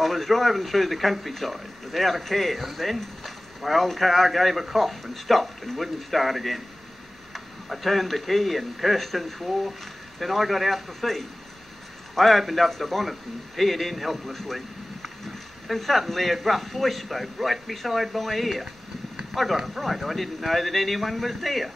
I was driving through the countryside without a care, and then my old car gave a cough and stopped and wouldn't start again. I turned the key and cursed and swore. Then I got out to see. I opened up the bonnet and peered in helplessly. Then suddenly a gruff voice spoke right beside my ear. I got fright. I didn't know that anyone was there.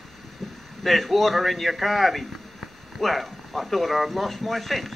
There's water in your carby. Well, I thought I'd lost my sense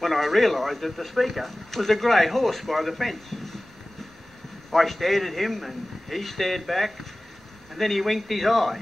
when I realised that the speaker was a grey horse by the fence. I stared at him and he stared back and then he winked his eye.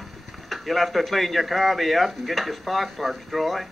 You'll have to clean your carby out and get your spark plugs dry.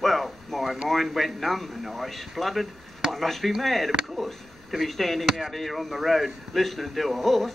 Well, my mind went numb and I spluttered. I must be mad, of course, to be standing out here on the road listening to a horse.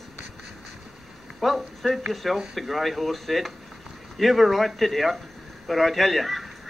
Well, suit yourself, the grey horse said. You've a right to doubt, but I tell you,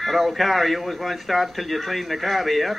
that old car of yours won't start till you clean the carby out.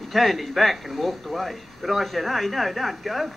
He turned his back and walked away. But I said, hey, no, don't go.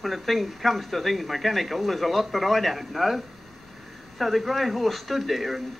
When a thing comes to things mechanical, there's a lot that I don't know. So the grey horse stood there and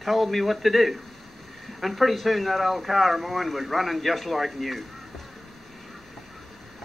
told me what to do. And pretty soon that old car of mine was running just like new.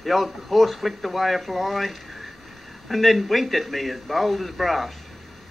The old horse flicked away a fly and then winked at me as bold as brass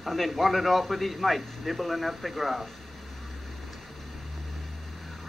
and then wandered off with his mates nibbling at the grass.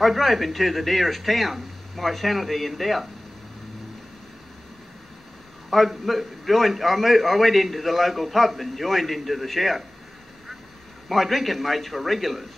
I drove into the nearest town, my sanity in doubt. I, joined, I, moved, I went into the local pub and joined into the shout. My drinking mates were regulars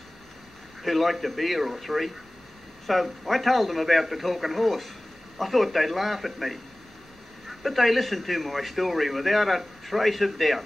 who liked a beer or three. So I told them about the talking horse. I thought they'd laugh at me. But they listened to my story without a trace of doubt.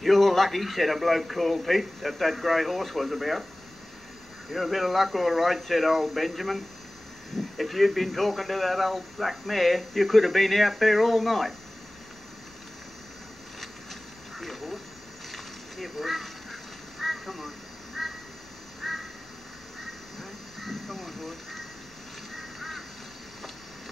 You're lucky, said a bloke called Pete, that that grey horse was about. You're a bit of luck, all right, said old Benjamin. If you'd been talking to that old black mare, you could have been out there all night. Here, horse. Here, boy. Come on. Come on, horse.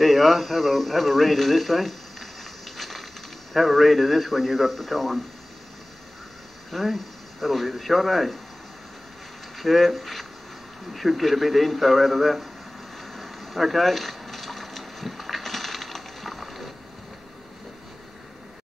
There you are. Have a have a read of this, eh? Have a read of this when you've got the time. Eh? That'll be the shot, eh? Yeah. You should get a bit of info out of that. Okay.